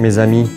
Mes amis,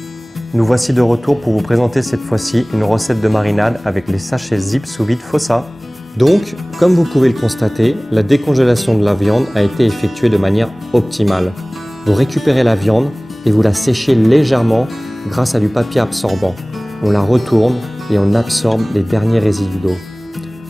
nous voici de retour pour vous présenter cette fois-ci une recette de marinade avec les sachets zip sous vide Fossa. Donc, comme vous pouvez le constater, la décongélation de la viande a été effectuée de manière optimale. Vous récupérez la viande et vous la séchez légèrement grâce à du papier absorbant. On la retourne et on absorbe les derniers résidus d'eau.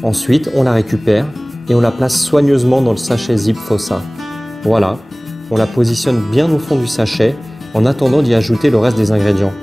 Ensuite, on la récupère et on la place soigneusement dans le sachet zip Fossa. Voilà, on la positionne bien au fond du sachet en attendant d'y ajouter le reste des ingrédients.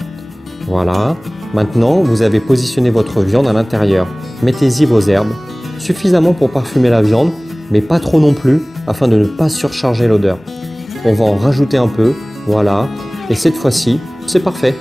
Voilà, maintenant vous avez positionné votre viande à l'intérieur. Mettez-y vos herbes, suffisamment pour parfumer la viande, mais pas trop non plus afin de ne pas surcharger l'odeur. On va en rajouter un peu, voilà, et cette fois-ci, c'est parfait.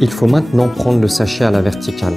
Il faut maintenant prendre le sachet à la verticale.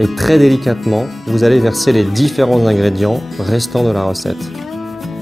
Et très délicatement, vous allez verser les différents ingrédients restants de la recette.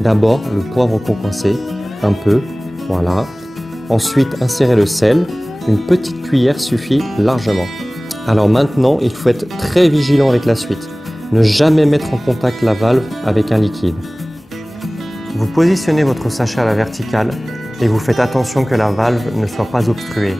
D'abord, le poivre conconcé, un peu, voilà. Ensuite, insérez le sel, une petite cuillère suffit largement. Alors maintenant, il faut être très vigilant avec la suite. Ne jamais mettre en contact la valve avec un liquide. Vous positionnez votre sachet à la verticale et vous faites attention que la valve ne soit pas obstruée.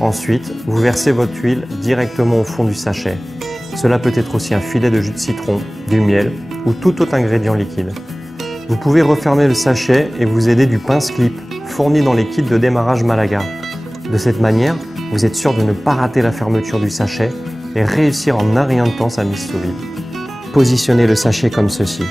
Ensuite, vous versez votre huile directement au fond du sachet. Cela peut être aussi un filet de jus de citron, du miel ou tout autre ingrédient liquide. Vous pouvez refermer le sachet et vous aider du pince-clip fourni dans les kits de démarrage Malaga. De cette manière, vous êtes sûr de ne pas rater la fermeture du sachet et réussir en un rien de temps sa mise sous vide. Positionnez le sachet comme ceci.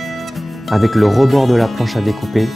Avec le rebord de la planche à découper,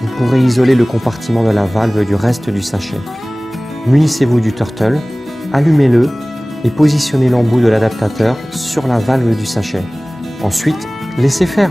vous pourrez isoler le compartiment de la valve du reste du sachet. Munissez-vous du turtle, allumez-le et positionnez l'embout de l'adaptateur sur la valve du sachet. Ensuite, laissez faire.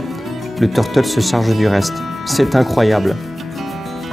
Le turtle se charge du reste. C'est incroyable.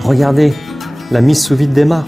Regardez, la mise sous vide démarre.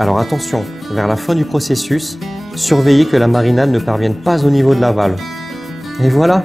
Alors attention, vers la fin du processus, surveillez que la marinade ne parvienne pas au niveau de la valve. Et voilà,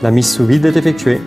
la mise sous vide est effectuée.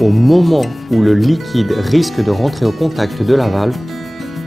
Au moment où le liquide risque de rentrer au contact de la valve,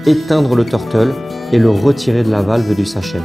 éteindre le turtle et le retirer de la valve du sachet.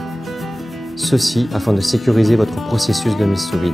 Ceci afin de sécuriser votre processus de mise sous vide.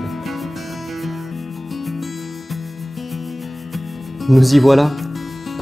Nous y voilà.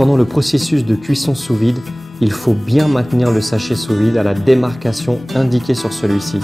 Pendant le processus de cuisson sous vide, il faut bien maintenir le sachet sous vide à la démarcation indiquée sur celui-ci.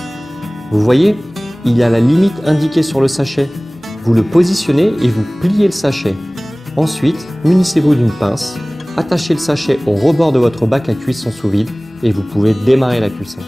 Vous voyez, il y a la limite indiquée sur le sachet. Vous le positionnez et vous pliez le sachet. Ensuite, munissez-vous d'une pince, attachez le sachet au rebord de votre bac à cuisson sous vide et vous pouvez démarrer la cuisson.